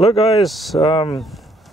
Hello guys, um,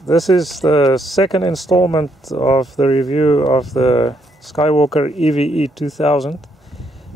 this is the second installment of the review of the Skywalker EVE 2000.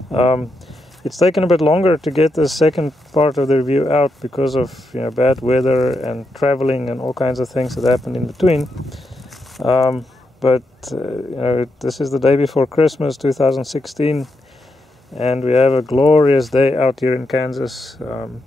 Um, it's taken a bit longer to get the second part of the review out because of you know bad weather and traveling and all kinds of things that happened in between. Um, but uh, you know this is the day before Christmas 2016 and we have a glorious day out here in Kansas. Um,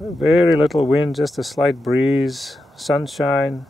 very little wind, just a slight breeze, sunshine.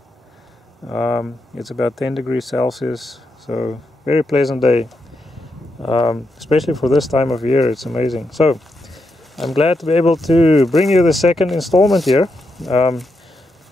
Um, it's about 10 degrees Celsius, so very pleasant day. Um, especially for this time of year, it's amazing. So I'm glad to be able to bring you the second installment here. Um,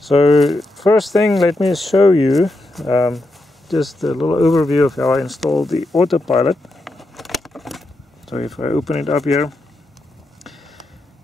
so first thing, let me show you um, just a little overview of how I installed the autopilot. So if I open it up here,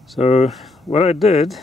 so what I did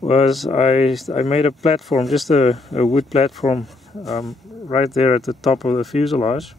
was I, I made a platform, just a, a wood platform um, right there at the top of the fuselage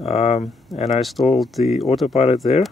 um, and I installed the autopilot there.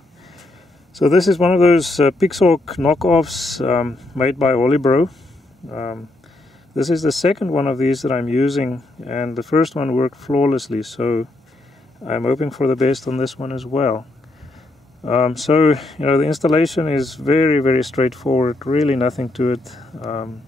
So this is one of those uh, Pixhawk knockoffs um, made by Holybro. Um, this is the second one of these that I'm using and the first one worked flawlessly so I'm hoping for the best on this one as well. Um, so you know the installation is very very straightforward really nothing to it. Um,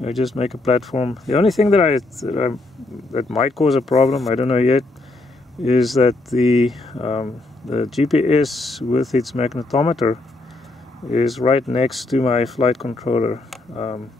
you know, just make a platform. The only thing that I that, I, that might cause a problem I don't know yet is that the um, the GPS with its magnetometer is right next to my flight controller. Um,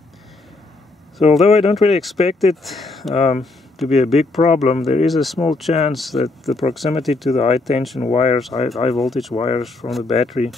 so although I don't really expect it um, to be a big problem, there is a small chance that the proximity to the high tension wires, high, high voltage wires from the battery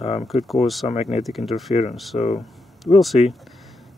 um, could cause some magnetic interference. So we'll see.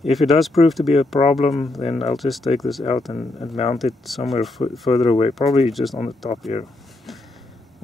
If it does prove to be a problem, then I'll just take this out and, and mount it somewhere further away, probably just on the top here.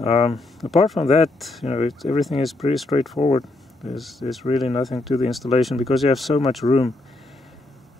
Um, apart from that, you know, it, everything is pretty straightforward. There's, there's really nothing to the installation because you have so much room.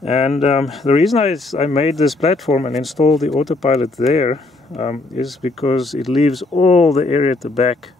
And um, the reason I, I made this platform and installed the autopilot there um, is because it leaves all the area at the back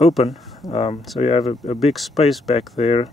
open. Um, so you have a, a, big space back there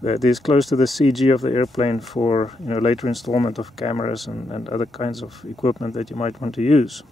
that is close to the CG of the airplane for you know later installment of cameras and, and other kinds of equipment that you might want to use.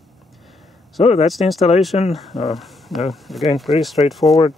So that's the installation. Uh, again, pretty straightforward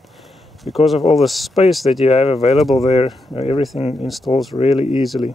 because of all the space that you have available there, everything installs really easily.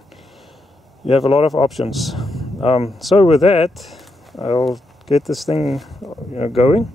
You have a lot of options. Um, so with that, I'll get this thing you know, going.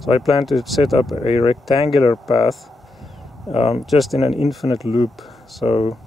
So I plan to set up a rectangular path um, just in an infinite loop. So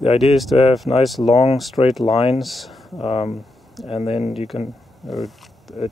the idea is to have nice long straight lines um, and then you can uh,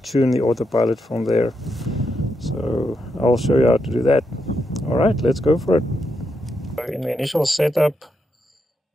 tune the autopilot from there. So I'll show you how to do that. All right, let's go for it. In the initial setup,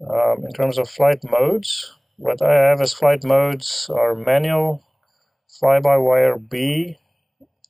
um, in terms of flight modes, what I have as flight modes are manual, fly-by-wire B,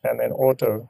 and then auto.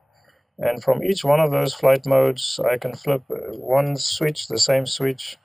And from each one of those flight modes, I can flip one switch, the same switch,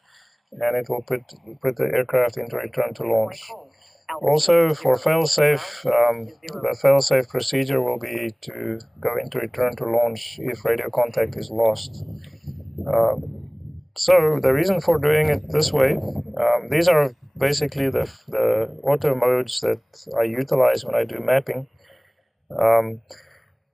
and it will put, put the aircraft into return to launch. Also, for failsafe, um, the failsafe procedure will be to go into return to launch if radio contact is lost. Um, so the reason for doing it this way, um, these are basically the, the auto modes that I utilize when I do mapping. Um,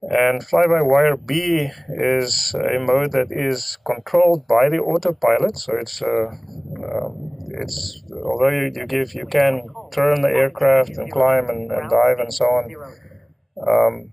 and fly-by-wire B is a mode that is controlled by the autopilot. So it's uh, um, it's although you, you give you can turn the aircraft and climb and, and dive and so on. Um,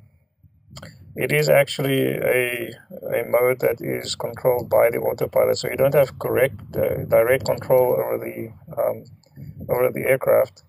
it is actually a, a mode that is controlled by the autopilot, so you don't have correct uh, direct control over the um, over the aircraft.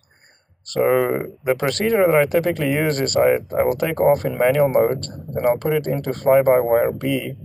So the procedure that I typically use is I, I will take off in manual mode, then I'll put it into fly-by-wire B,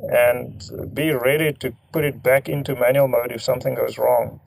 and be ready to put it back into manual mode if something goes wrong.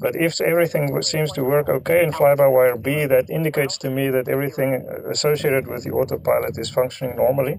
But if everything seems to work okay in fly-by-wire B, that indicates to me that everything associated with the autopilot is functioning normally.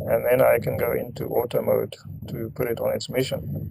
And then I can go into auto mode to put it on its mission.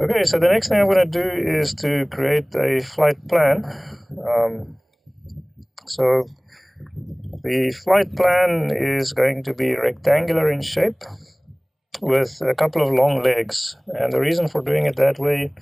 Okay, so the next thing I'm going to do is to create a flight plan. Um, so the flight plan is going to be rectangular in shape. with a couple of long legs. And the reason for doing it that way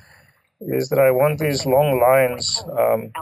is that I want these long lines um,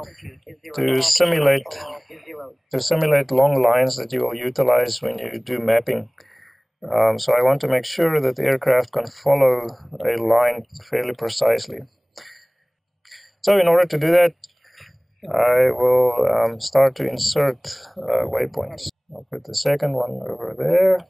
to simulate to simulate long lines that you will utilize when you do mapping. Um, so I want to make sure that the aircraft can follow a line fairly precisely. So in order to do that, I will um, start to insert uh, waypoints. I'll put the second one over there,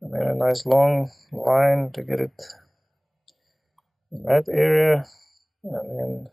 and then a nice long line to get it in that area, and then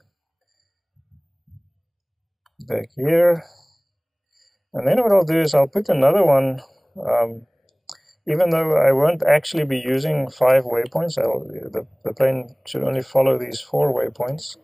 back here. And then what I'll do is I'll put another one um, even though I won't actually be using five waypoints, the, the plane should only follow these four waypoints.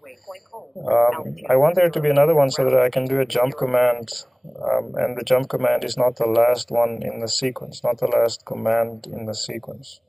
Um, I want there to be another one so that I can do a jump command, um, and the jump command is not the last one in the sequence, not the last command in the sequence.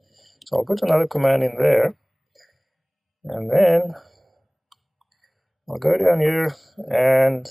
So I'll put another command in there, and then I'll go down here, and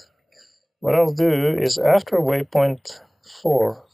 what I'll do is after waypoint 4,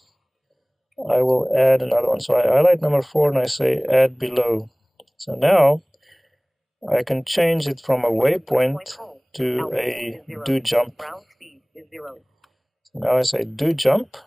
I will add another one. So I highlight number four and I say add below. So now I can change it from a waypoint to a do jump. So now I say do jump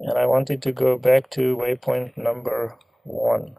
and I want it to go back to waypoint number one.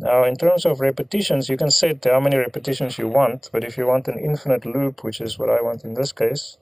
Now in terms of repetitions, you can set how many repetitions you want, but if you want an infinite loop, which is what I want in this case,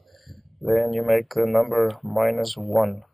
then you make the number minus one.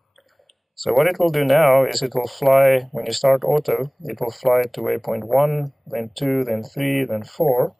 So what it will do now is it will fly, when you start auto, it will fly to waypoint 1, then 2, then 3, then 4.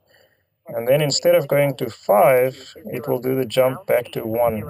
And then instead of going to 5, it will do the jump back to 1.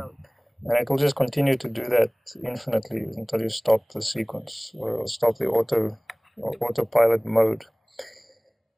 And it will just continue to do that infinitely until you stop the sequence or stop the auto autopilot mode.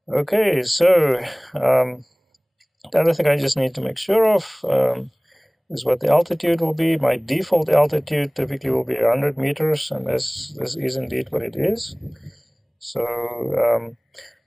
Okay, so um, the other thing I just need to make sure of um, is what the altitude will be. My default altitude typically will be 100 meters, and this, this is indeed what it is. So um,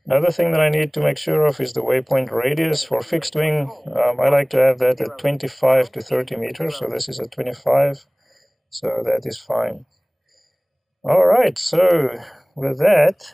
another thing that I need to make sure of is the waypoint radius for fixed wing. Um, I like to have that at 25 to 30 meters, so this is at 25, so that is fine. All right, so with that,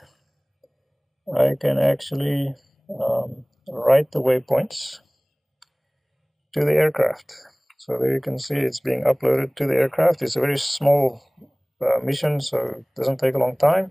I can actually um, write the waypoints to the aircraft. So there you can see it's being uploaded to the aircraft. It's a very small uh, mission, so it doesn't take a long time.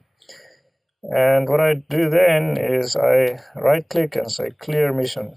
And what I do then is I right click and say clear mission.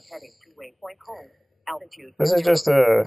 This is just a,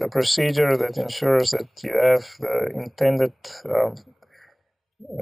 a, a, procedure that ensures that you have the intended um,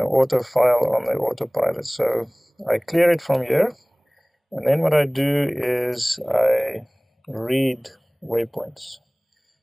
auto file on the autopilot. So I clear it from here. And then what I do is I read waypoints.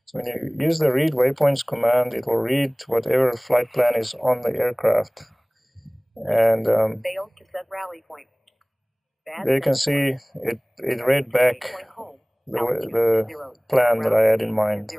So when you use the read waypoints command, it will read whatever flight plan is on the aircraft. And um, there you can see it, it read back the, the plan that I had in mind.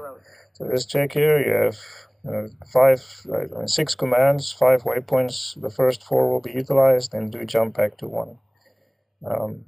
So let's check here. You have uh, five, uh, six commands, five waypoints. The first four will be utilized and do jump back to one. Um,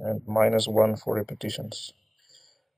and minus one for repetitions.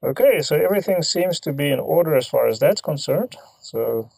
Okay, so everything seems to be in order as far as that's concerned. So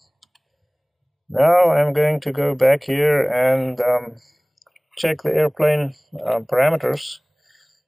now I'm going to go back here and um, check the airplane uh, parameters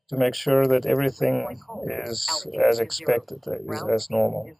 to make sure that everything is as expected, is as normal.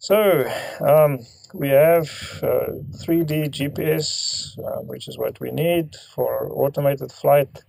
So um, we have uh, 3D GPS, uh, which is what we need for automated flight.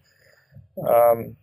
Um,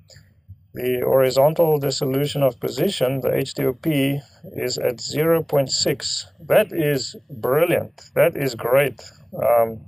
the horizontal dissolution of position, the HDOP, is at 0.6. That is brilliant. That is great. Um,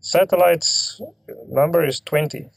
satellites number is 20.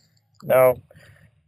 Now,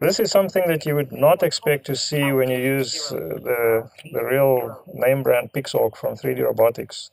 this is something that you would not expect to see when you use uh, the, the real name brand Pixhawk from 3D Robotics.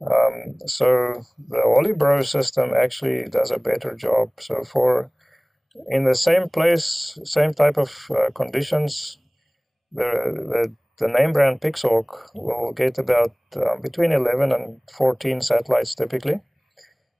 Um, so the Holybro system actually does a better job. So for in the same place, same type of uh, conditions, the, the, the name brand Pixhawk will get about uh, between 11 and 14 satellites typically.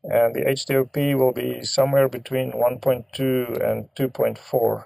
And the HDOP will be somewhere between 1.2 and 2.4.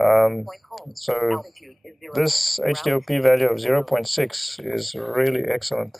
Um, so this HDOP value of 0.6 is really excellent.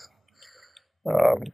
Um,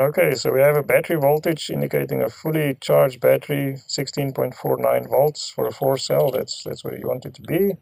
Okay, so we have a battery voltage indicating a fully charged battery, 16.49 volts for a four cell. That's that's where you want it to be.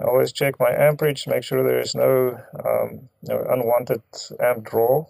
I always check my amperage, make sure there is no, um, no unwanted amp draw.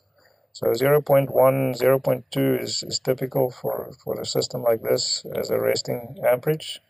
So 0 0.1, 0 0.2 is, is typical for, for a system like this as a resting amperage.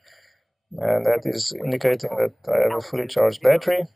And that is indicating that I have a fully charged battery.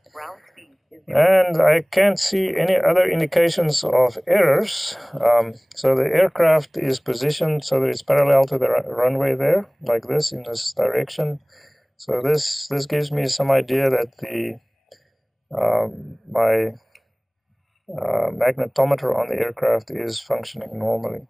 And I can't see any other indications of errors. Um, so the aircraft is positioned so that it's parallel to the runway there, like this, in this direction. So this, this gives me some idea that the um, my uh, magnetometer on the aircraft is functioning normally.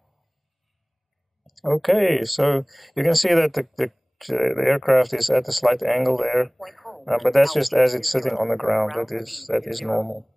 Okay, so you can see that the, the, the aircraft is at a slight angle there. Uh, but that's just as it's sitting on the ground. That is that is normal.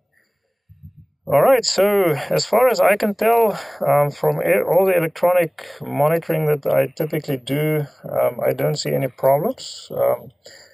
All right. So as far as I can tell um, from all the electronic monitoring that I typically do, um, I don't see any problems. Um,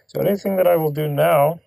so anything that I will do now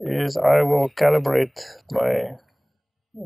is I will calibrate my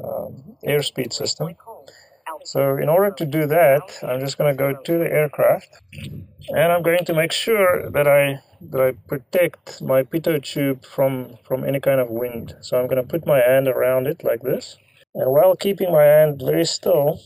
um, airspeed system. So in order to do that, I'm just going to go to the aircraft and I'm going to make sure that I that I protect my pitot tube from from any kind of wind. So I'm going to put my hand around it like this, and while keeping my hand very still,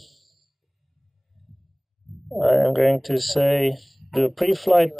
I am going to say do pre-flight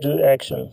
do action.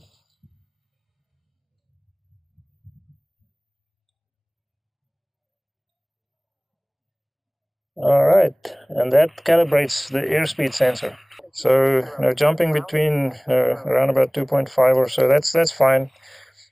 All right, and that calibrates the airspeed sensor. So you know, jumping between uh, around about 2.5 or so, that's that's fine.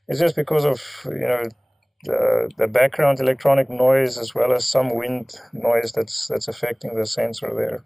It's just because of you know the, the background electronic noise as well as some wind noise that's that's affecting the sensor there.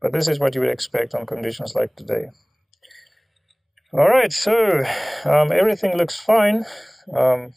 But this is what you would expect on conditions like today. All right, so um, everything looks fine. Um,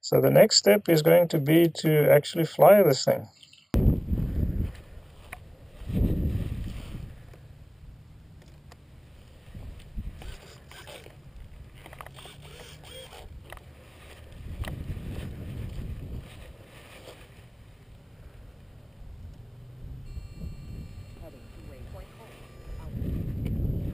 so the next step is going to be to actually fly this thing.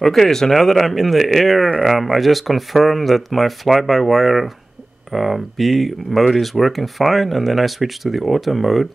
Okay, so now that I'm in the air, um, I just confirm that my fly-by-wire um, B mode is working fine, and then I switch to the auto mode.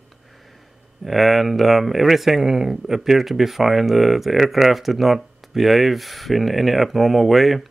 And um, everything appeared to be fine. The, the aircraft did not behave in any abnormal way.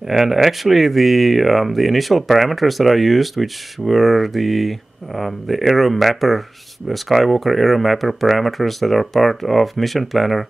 And actually, the um, the initial parameters that I used, which were the um, the aero mapper, the Skywalker aero mapper parameters that are part of Mission Planner,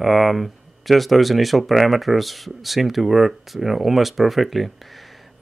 um, just those initial parameters seem to work you know, almost perfectly.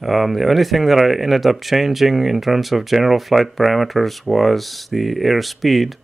Um, the only thing that I ended up changing in terms of general flight parameters was the airspeed.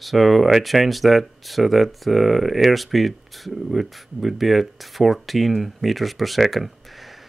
So I changed that so that the airspeed would would be at 14 meters per second.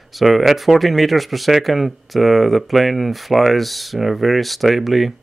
So at 14 meters per second, uh, the plane flies you know, very stably.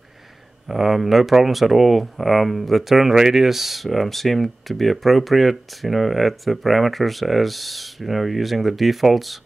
Um, no problems at all. Um, the turn radius um, seemed to be appropriate, you know, at the parameters as you know using the defaults.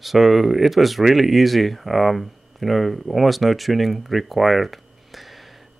So it was really easy. Um, you know, almost no tuning required.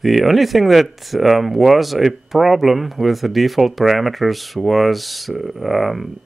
The only thing that um, was a problem with the default parameters was um,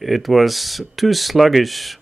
it was too sluggish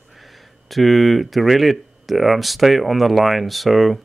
to to really stay on the line. So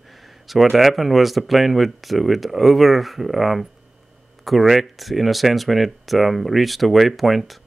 so what happened was the plane would would over um, correct in a sense when it um, reached a waypoint,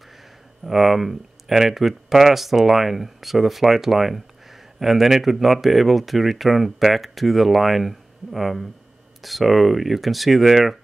um, and it would pass the line, so the flight line, and then it would not be able to return back to the line. Um, so you can see there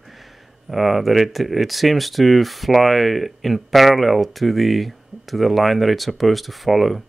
uh, that it it seems to fly in parallel to the to the line that it's supposed to follow.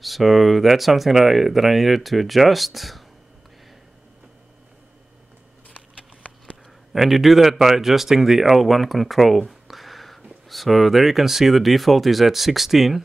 So that's something that I that I needed to adjust. And you do that by adjusting the L1 control. So there you can see the default is at 16.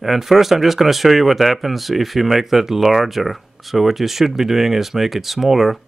And first I'm just going to show you what happens if you make that larger. So what you should be doing is make it smaller.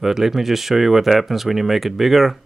But let me just show you what happens when you make it bigger.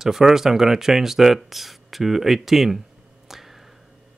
So first I'm going to change that to 18.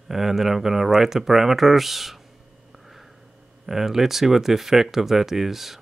And then I'm going to write the parameters. And let's see what the effect of that is.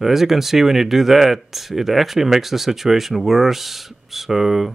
So as you can see when you do that, it actually makes the situation worse. So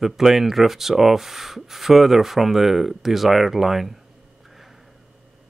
the plane drifts off further from the desired line.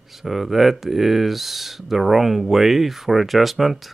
So that is the wrong way for adjustment.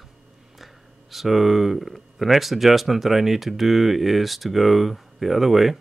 So the next adjustment that I need to do is to go the other way.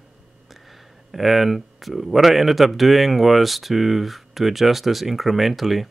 And what I ended up doing was to, to adjust this incrementally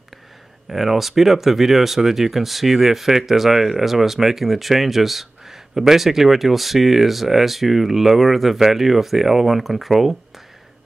and I'll speed up the video so that you can see the effect as I as I was making the changes. But basically what you'll see is as you lower the value of the L1 control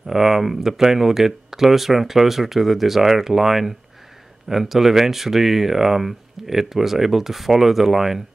um, the plane will get closer and closer to the desired line until eventually um, it was able to follow the line.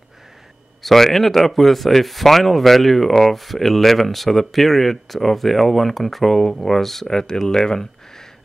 So I ended up with a final value of 11 so the period of the L1 control was at 11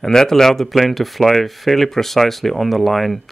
and that allowed the plane to fly fairly precisely on the line.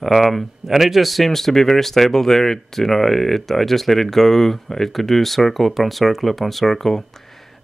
Um, and it just seems to be very stable there. It, you know, it, I just let it go. It could do circle upon circle upon circle,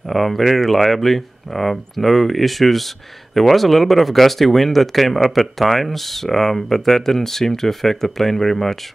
um, very reliably. Uh, no issues. There was a little bit of gusty wind that came up at times, um, but that didn't seem to affect the plane very much.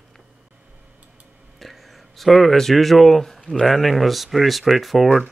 So, as usual, landing was pretty straightforward.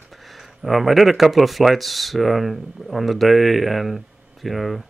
Um, I did a couple of flights um, on the day, and you know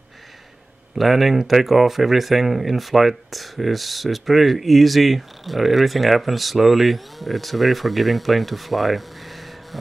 landing takeoff everything in flight is is pretty easy uh, everything happens slowly it's a very forgiving plane to fly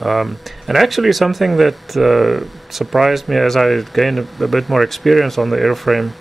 um, and actually something that uh, surprised me as I gained a, a, bit more experience on the airframe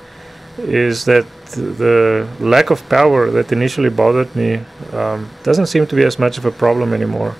is that the lack of power that initially bothered me um, doesn't seem to be as much of a problem anymore.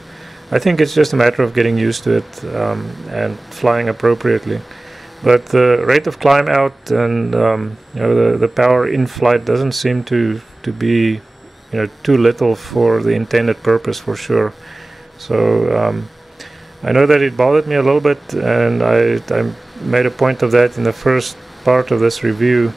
I think it's just a matter of getting used to it um, and flying appropriately. But the rate of climb out and um, you know the, the power in flight doesn't seem to to be you know too little for the intended purpose for sure. So um, I know that it bothered me a little bit, and I, I made a point of that in the first part of this review.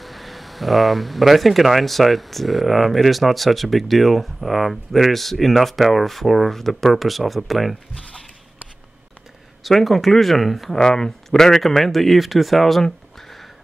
Um, but I think in hindsight, um, it is not such a big deal. Um, there is enough power for the purpose of the plane. So in conclusion, um, would I recommend the EVE 2000?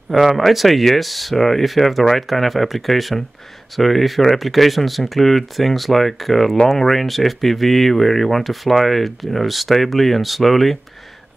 Um, I'd say yes, uh, if you have the right kind of application. So if your applications include things like uh, long-range FPV, where you want to fly, you know, stably and slowly,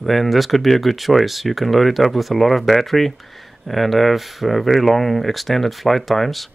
then this could be a good choice. You can load it up with a lot of battery and have uh, very long extended flight times.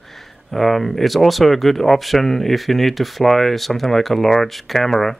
Um, it's also a good option if you need to fly something like a large camera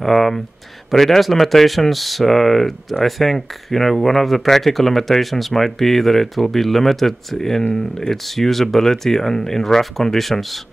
um, but it has limitations. Uh, I think you know one of the practical limitations might be that it will be limited in its usability and in rough conditions.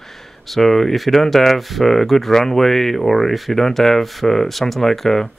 So if you don't have a good runway, or if you don't have uh, something like a,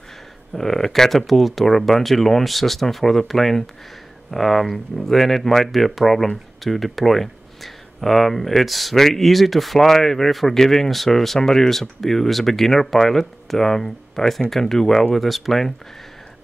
a, catapult or a bungee launch system for the plane, um, then it might be a problem to deploy. Um, it's very easy to fly, very forgiving. So somebody who's a, who's a beginner pilot, um, I think, can do well with this plane.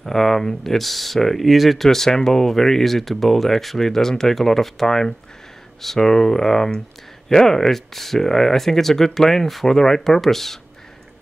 Um, it's uh, easy to assemble, very easy to build. Actually, it doesn't take a lot of time. So um, yeah, it's, I, I think it's a good plane for the right purpose.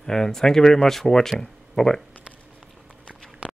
And thank you very much for watching. Bye bye.